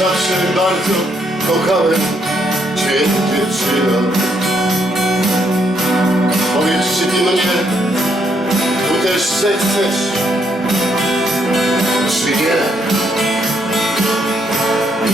zawsze bardzo kochałem Cię, dziewczyno. Powiedz, czy Ty mnie tu też zechcesz, czy nie?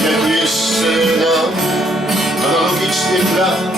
Jak jeszcze nam analogiczny plan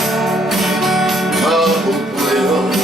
ma upłynąć?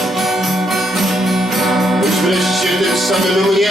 Byś wreszcie tym samym mnie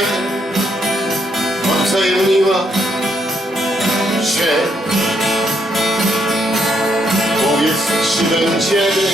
się. Powiedz, czy będziemy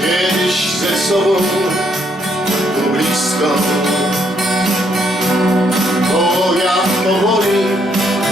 kiedyś ze sobą tu blisko. Bo ja powoli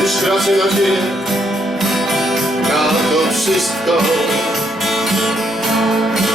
już tracę nadzieję na to wszystko.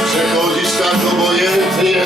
Przechodzisz tak obojętnie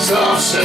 Zawsze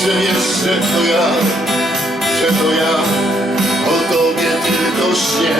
dobrze wiesz, że to ja Że to ja o tobie tylko śnię.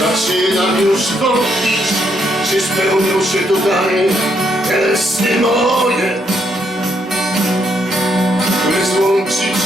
Zaczynam już wątpić Czy spełnią się tutaj Testy moje. Które złączyć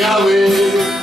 miały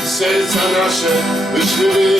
Serca nasze Byśmy byli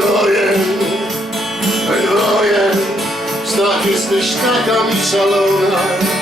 wojen Wojen Znak jesteś taka mi szalona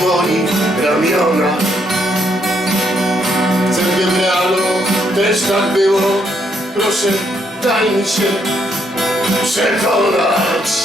Moich ramionach Chcę, w realu też tak było. Proszę, daj mi się przekonać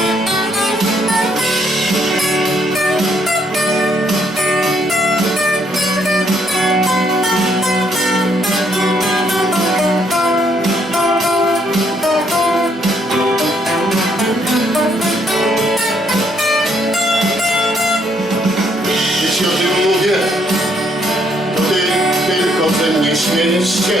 śmiejesz się.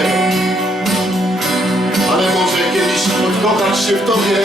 Ale może kiedyś odkochać się w tobie,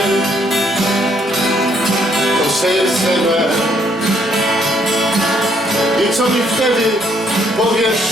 to serce me. I co mi wtedy powiesz,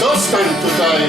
zostań tutaj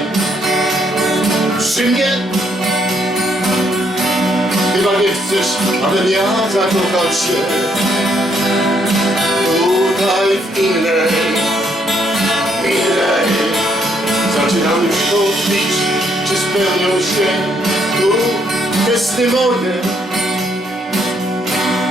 przy mnie. Chyba nie chcesz, abym ja zakochał się tutaj w innej, Już wątpić, czy spełnią się tu gesty moje?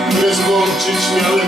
Które złączyć miały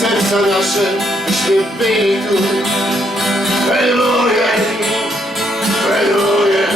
serca nasze, byśmy byli tu. Eloje, Eloje,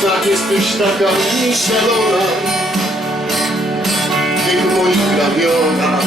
znak jesteś taka mi szalona W tych moich ramionach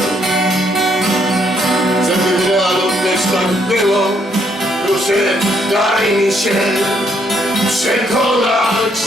żeby w realu też tak było Proszę, daj mi się przekonać.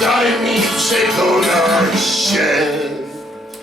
Daj mi przekonać się.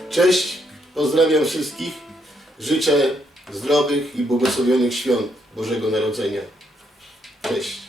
Cześć, pozdrawiam wszystkich. Życzę zdrowych i błogosławionych świąt Bożego Narodzenia. Cześć